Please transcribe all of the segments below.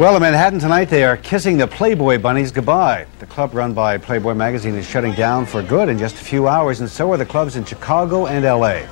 Well, in Manhattan tonight, they are kissing the Playboy bunnies goodbye. The club run by Playboy magazine is shutting down for good in just a few hours, and so are the clubs in Chicago and L.A.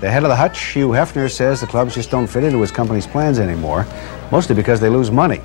The head of the hutch, Hugh Hefner, says the clubs just don't fit into his company's plans anymore, mostly because they lose money.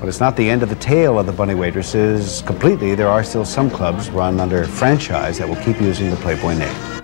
But it's not the end of the tale of the bunny waitresses completely. There are still some clubs run under franchise that will keep using the Playboy name.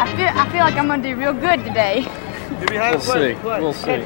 I feel, I feel like I'm gonna do real good today. We'll see. We'll see.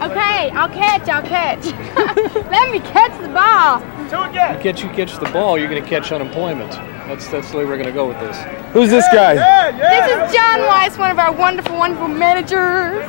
Okay, I'll catch, I'll catch. Let me catch the ball. You catch you catch the ball, you're going to catch unemployment. That's that's the way we're going to go with this. Who's this guy? This is John Weiss, one of our wonderful, wonderful managers.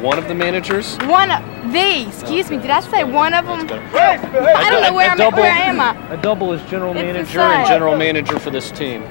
One of the managers. one of the, excuse me, did I say one of them? I don't know where, I'm, double, where am I? A double is general It's manager and general manager for this team.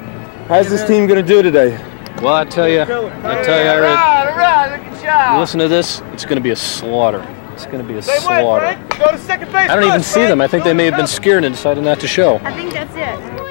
How's this team gonna do today? Well, I tell you, I tell you, I read, all right, look at y'all. listen to this. It's going to be a slaughter. It's going to be a slaughter. Go to second base. I don't even see them. I think they may have been scared and decided not to show. I think that's it.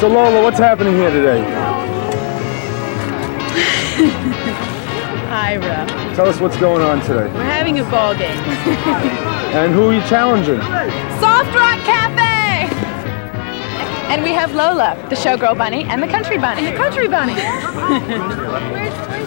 So Lola, what's happening here today? Ira. Tell us what's going on today. We're having a ball game. And who are you challenging? Soft Rock Cafe! And we have Lola, the showgirl bunny, and the country bunny. And the country bunny.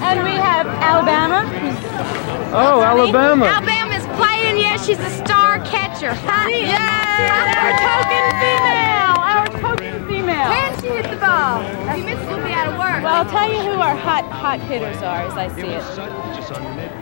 and we have Alabama. Oh, Alabama. Alabama's playing, yeah, she's a star catcher. Huh? Our token female. Hot, hot hitters are as I see it.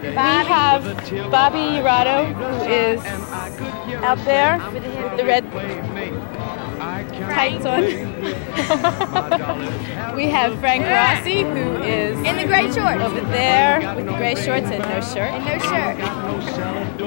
We have Bobby Urado, who is out there with the red tights on. we have Frank Rossi, who is in the gray shorts. over there with the gray shorts and no shirt. And no shirt.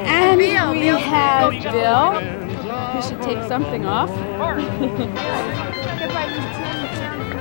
And Bill, we Bill. have Bill, who should take something off.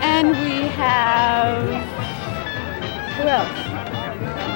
and we have who else?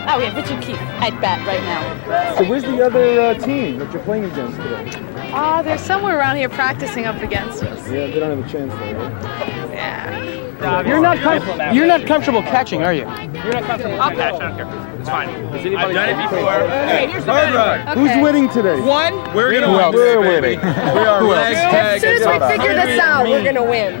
Oh, we have Richard Keith at bat right now. So where's the other uh, team that you're playing against today? Oh, they're somewhere around here practicing up against us. Yeah, they don't have a chance there, right? You're not com- you're not comfortable catching, are you? I'll catch. I don't care. It's fine. I've done it before. Who's winning today? One. We're gonna win. We're winning. We are leg As soon as we figure this out, we're gonna win.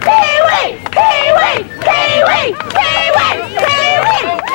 Pee-wee! Pee-wee! Pee-wee! Pee-wee! Pee-wee! Am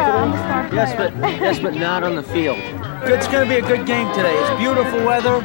Arian, you playing today? Yes, but yes, but not on the field. It's going to be a good game today. It's beautiful weather,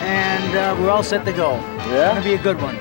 and uh, we're all set to go. Yeah, It's going to be a good one.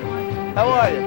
How are you?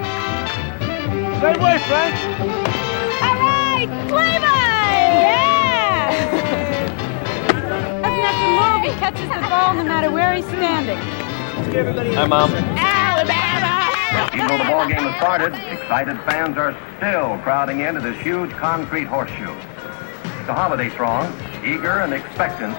Same way, Frank. All right, Cleveland! Yeah! Doesn't have to move. He catches the ball no matter where he's standing. Hi, Mom. Alabama. Even though the ball game has started, excited fans are still crowding into this huge concrete horseshoe. The holiday throng, eager and expectant,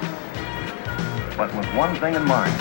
but with one thing in mind.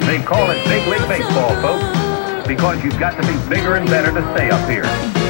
They call it Big League Baseball, folks, because you've got to be bigger and better to stay up here.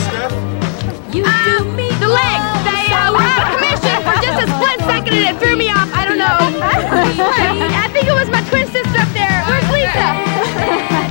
What happened, Steph? Um, the legs, they uh, were out of commission for just a split second and it threw me off. I don't know. I think it was my twin sister up there. Where's Lisa?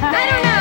I don't know.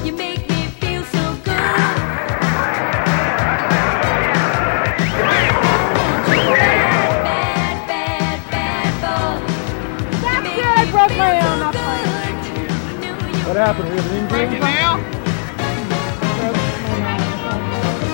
You make me feel so good. Bad, bad, bad boy. That's good. I broke my arm. Not. What happened? We have an injury?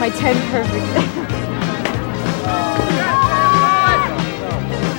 My 10 perfect.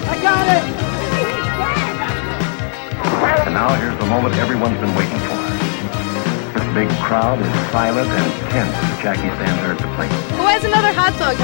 I got it. And now here's the moment everyone's been waiting for. This big crowd is silent and tense as Jackie stands there at the plate. Who has another hot dog?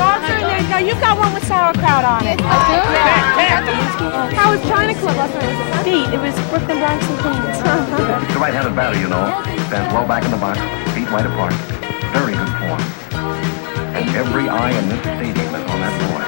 No, you've got one with sauerkraut on it. I do. How was China Club last night? Beat. It was Brooklyn, Bronx, and Queens. It's a right-handed batter, you know. Stands well back in the box, feet wide apart. Very good form. And every eye in this stadium is on that boy.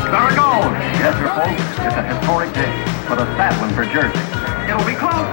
There it goes! Yes, sir, folks. It's a historic day, but a sad one for Jersey. It'll be close.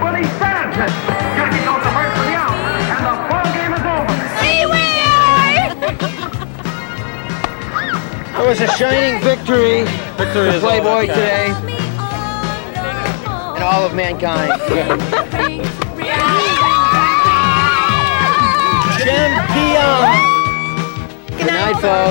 but he stands it. Jersey goes to first for the out, and the ball game is over. It was a shining victory Victory for is Playboy today and all of mankind.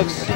folks.